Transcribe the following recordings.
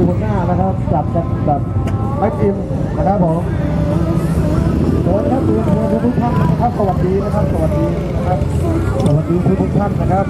คอนเสิร์ตมาริโฮน่านะครับจับกันแบบไม่พิมนะครับผมเชิญครับเรียนเชิญทุกท่านนะครับสวัสดีนะครับสวัสดีนะครับสวัสดีทุกท่านนะครับ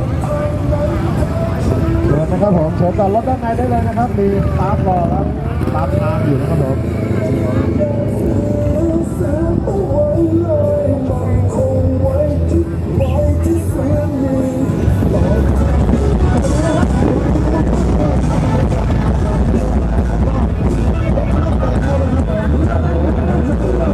เชิญนะครับผมเชิญจอดรถด้านในได้เลยนะครับ มีตามรอครับตามทางอยู่นะครับผม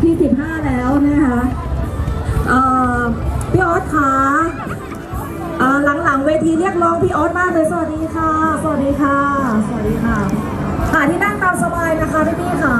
ที่15 แล้วนะคะเอ่อพี่ออสขาเอ่อหลังๆเวทีเรียกร้องพี่ออสมากเลยสวัสดีค่ะ สวัสดีค่ะ สวัสดีค่ะหาที่นั่งตามสบายนะคะพี่พี่ๆค่ะ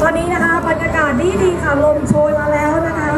ตอนนี้นะคะบรรยากาศดีดีๆค่ะลมโชยมาแล้วนะคะ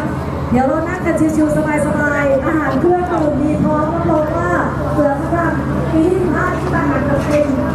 เดี๋ยวเรานั่งกันชิวๆสบายๆอาหารเครื่องดื่มมีพร้อมรับรองว่าเสือคำรามปีที่15ที่มันจะเป็นเล่น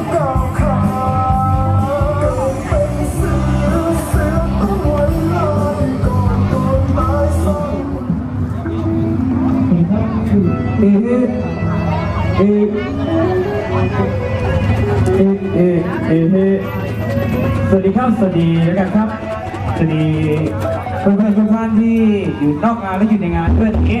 เพื่อนทุกท่านที่อยู่นอกงานและอยู่ในงานด้วยตรงนี้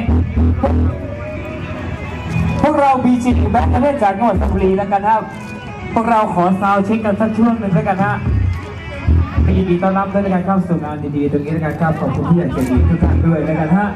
พวกเราบีจีแบงค์ประเทศจากจังหวัดสุะบรีแล้วกันครับ พวกเราขอซาวเช็คกันสักช่วงหนึ่งแล้วกันฮะยินดีต้อนรับด้วยนะครับเข้าสู่งานดีๆตรงนี้นะครับขอบคุณที่อยากจะดีทุกท่านด้วยนะครับฮะ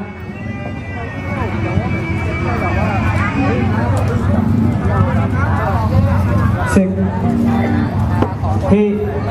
เช็คพี่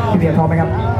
พี่เบียร์พร้อมไหมครับ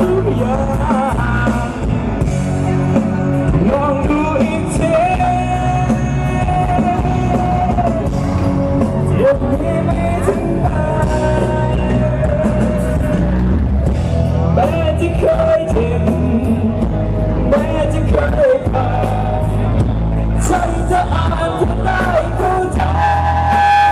Hallelujah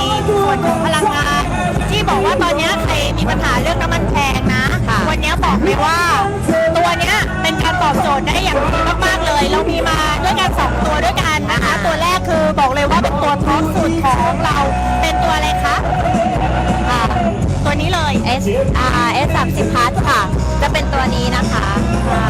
อบโจทย์ในส่วนของพลังงานที่บอกว่าตอนเนี้ยใครมีปัญหาเรื่องน้ำมันแพงนะ วันเนี้ยบอกเลยว่า ตัวเนี้ยเป็นการตอบโจทย์ได้อย่างดีมากๆเลย เรามีมาด้วยกันสองตัวด้วยกันนะคะ ตัวแรกคือบอกเลยว่าเป็นตัวท็อปสุดของเราเป็นตัวอะไรคะอ่าตัวนี้เลย S R S 3 0 Plus ค่ะ จะเป็นตัวนี้นะคะใช่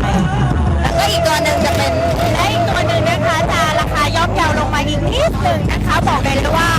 แล้วก็อีกตัวหนึ่งจะเป็นและอีกตัวหนึ่งนะคะจะราคาย่อมเยาวลงมาอีกนิดหนึ่งนะคะ บอกเลยเลยว่า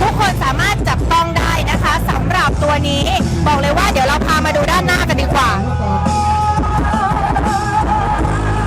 ทุกคนสามารถจับต้องได้นะคะสำหรับตัวนี้บอกเลยว่าเดี๋ยวเราพามาดูด้านหน้ากันดีกว่า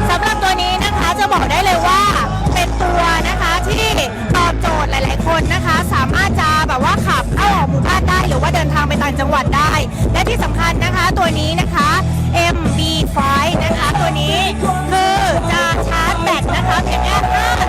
สำหรับตัวนี้นะคะจะบอกได้เลยว่า เป็นตัวนะคะที่ตอบโจทย์หลาย ๆ คนนะคะ สามารถจะแบบว่าขับเข้าออกหมู่บ้านได้ หรือว่าเดินทางไปต่างจังหวัดได้ และที่สำคัญนะคะตัวนี้นะคะ MB5 นะคะตัวนี้คือจะชาร์จแบตนะคะเพียงแค่5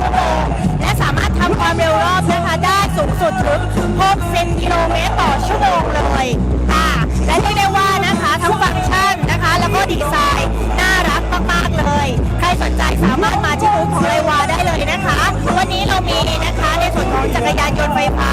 ชั่วโมงและสามารถทำความเร็วรอบนะคะได้ สูงสุดถึง 60 กิโลเมตรต่อชั่วโมงเลยค่ะและเรียกได้ว่านะคะทั้งฟังก์ชันนะคะ แล้วก็ดีไซน์ น่ารักมาก ๆ เลย ใครสนใจสามารถมาที่บูธของไรวาได้เลยนะคะ วันนี้เรามีนะคะในส่วนของจักรยานยนต์ไฟฟ้า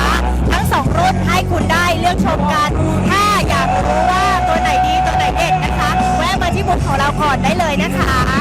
ทั้งสองรุ่นให้คุณได้เลือกชมกันถ้าอยากรู้ว่าตัวไหนดีตัวไหนเด็ดนะคะ แวะมาที่บูธของเราก่อนได้เลยนะคะ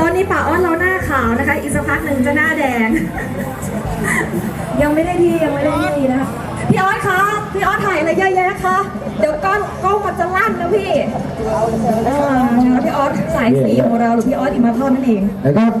ตอนนี้ป่าออสเราหน้าขาวนะคะ อีกสักพักหนึ่งจะหน้าแดง ยังไม่ได้ทียังไม่ได้ทีนะคะพี่ออสคะพี่ออสถ่ายอะไรเยอะแยะคะเดี๋ยวกล้องกล้องมันจะลั่นนะพี่เออนะคะพี่ออสสายสีของเราหรือพี่ออสอิมาทอนนั่นเองนะครับ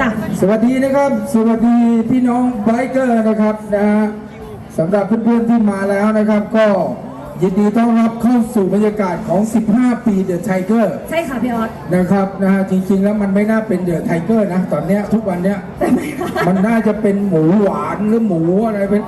จ้ะ สวัสดีนะครับ สวัสดีพี่น้องไบเกอร์นะครับนะฮะสำหรับเพื่อนๆที่มาแล้วนะครับก็ ยินดีต้อนรับเข้าสู่บรรยากาศของ 15 ปีเดอะไทเกอร์ใช่ค่ะพี่ออสนะครับนะฮะจริงๆแล้วมันไม่น่าเป็นเดอะไทเกอร์นะ ตอนเนี้ยทุกวันเนี้ยมันน่าจะเป็นหมูหวานหรือหมูอะไรเป็น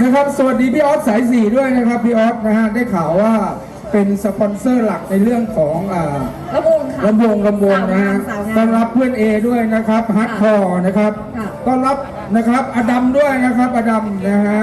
นะครับ สวัสดีพี่ออสสายสี่ด้วยนะครับพี่ออสนะฮะได้ข่าวว่าเป็นสปอนเซอร์หลักในเรื่องของอ่าลำวงค่ะลำวงลำวงนะฮะสาวงามต้อนรับเพื่อนเอด้วยนะครับฮาร์ดคอร์นะครับค่ะ ต้อนรับนะครับอดัมด้วยนะครับอดัมนะฮะ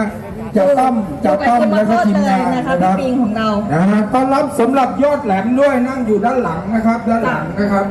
จะต้อมจะต้อมแล้วก็ทีมงานนะคะนะคพี่รับปิงของเรานะฮะต้อนรับสำหรับยอดแหลมด้วยนั่งอยู่ด้านหลังนะครับ ด้านหลังนะครับ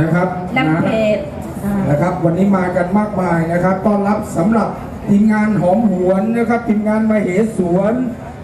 นะครับแลมเพนะจอ่านะครับ วันนี้มากันมากมายนะครับต้อนรับสำหรับทีมงานหอมหวนนะครับทีมงานมาเหสวน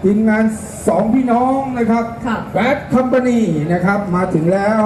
ทีมงานสองพี่น้องนะครับค่ะแบดคัมปานีนะครับมาถึงแล้ว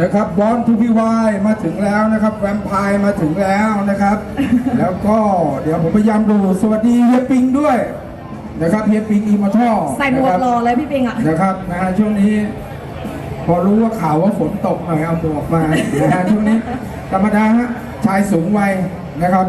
นะครับบอลทูพีวายมาถึงแล้วนะครับแวมไพร์มาถึงแล้วนะครับ แล้วก็เดี๋ยวผมพยายามดูสวัสดีเฮียปิงด้วยนะครับเฮียปิงอีมอทอใส่หมวกรอเลยพี่ปิงอะนะครับนะฮะช่วงนี้ พอรู้ว่าข่าวว่าฝนตกหน่อยเอาหมวกมานะฮะช่วงนี้ธรรมดาฮะชายสูงวัยนะครับ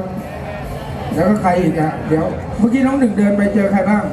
แล้วก็ใครอีกอะเดี๋ยวเมื่อกี้น้องหนึ่งเดินไปเจอใครบ้าง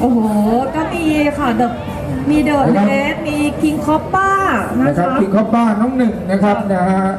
โอ้โห ก็มีค่ะเดอะ มีเดอะนะครับ เดมีคิงคอปป้านะนะครับคะพี่เขาบ้านน้องหนึ่งนะครับนะฮะ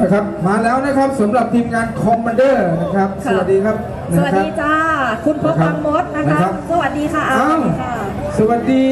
นะครับมาแล้วนะครับสำหรับทีมงานคอมมานเดอร์นะครับสวัสดีครับสวัสดีนะครับจ้า คุณพบบังมดนะนะคะครับสวัสดีค่ะอ้าว สวัสดีค่ะสวัสดี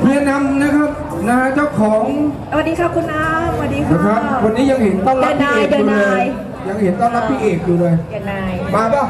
เฮียนำนะครับนะฮะเจ้าของสวัสดีค่ะคุณน้ำสวัสดีนะค่ะครับวันนี้ยังเห็นต้อนรับพี่เอกอยู่เลยยังเห็นต้อนรับพี่เอกอยู่เลย เกียรตินายมาป่ะ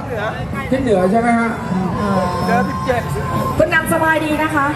ที่เหนือใช่ไหมฮะ คุณน้ำ สบายดีนะคะ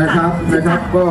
นะครับนะครับก็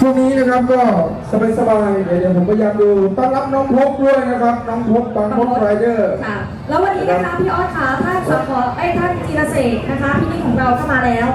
ช่วงนี้นะครับก็สบายสบายๆเดี๋ยวเดี๋ยวผมพยายามดูต้อนรับน้องพกด้วยนะครับ น้องพกบางพกไรเดอร์ค่ะแล้ววันนี้นะคะพี่ออสค่ะท่านสขอไอ้ยท่านจีรเสกนะคะพี่นิ่งของเราก็มาแล้ว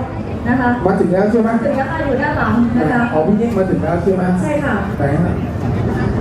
นะคะมาถึงแล้วใช่ไหมถึงแล้วค่ะอยู่ด้านหลังนะคะอ๋อพี่ยิ่งมาถึงแล้วใช่ไหมใช่ค่ะไหนฮะ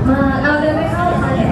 มาเราเดินไม่เข้าค่ะเนี่ย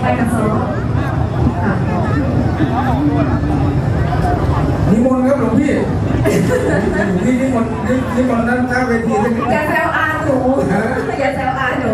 ไปกับเขาค่ะนิ มนต์ครับหลวงพี่นี่นิมนต์นี่นิมนต์นั่งหน้าเวทีเลยอย่าแซวอาหนูอย่าแซวอาหนู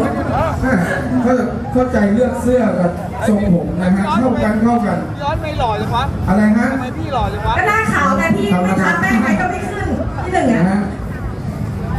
เข้าเข้าใจเลือกเสื้อกับทรงผมนะฮะเข้ากันเข้ากันย้อนไม่หล่อเลยวะอะไรฮะทำไมพี่หล่อเลยวะก็หน้าขาวไงพี่ไม่ทำแม่งไงก็ไม่ขึ้นที่หนึ่งนะอะฮะ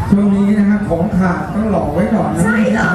ช่วงนี้นะฮะของขาดต้องหล่อไว้ก่อนนะใช่เหรอ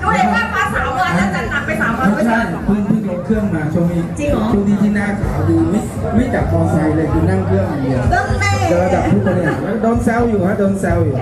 หนูเห็นว่ามาสามวันแล้วจัดหนักไปสามวันไม่ไม่ใช่ใช่ เพิ่งเพิ่งลงเครื่องมาช่วงนี้จริงเหรอ ช่วงนี้ที่หน้าขาวดูไม่ไม่จับมอไซค์เลยคือนั่งเครื่องอย่างเดียวต้องแม่เจอระดับทุกคนเนี่ยแล้วโดนแซวอยู่ฮะโดนแซวอยู่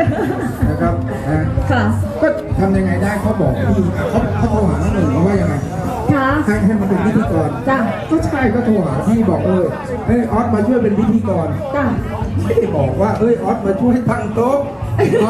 นะครับนะค่ะก็ทำยังไงได้เขาบอกพี่เขาเขาโทรหาน้องหนึ่งเขาว่ายังไงค่ะให้ให้มันเป็นพิธีกรจ้ะก็ใช่ก็โทรหาพี่บอกเออเฮ้ยออสมาช่วยเป็นพิธีกรจ้ะไม่ได้บอกว่าเอ้ยออสมาช่วยตั้งโต๊ะออส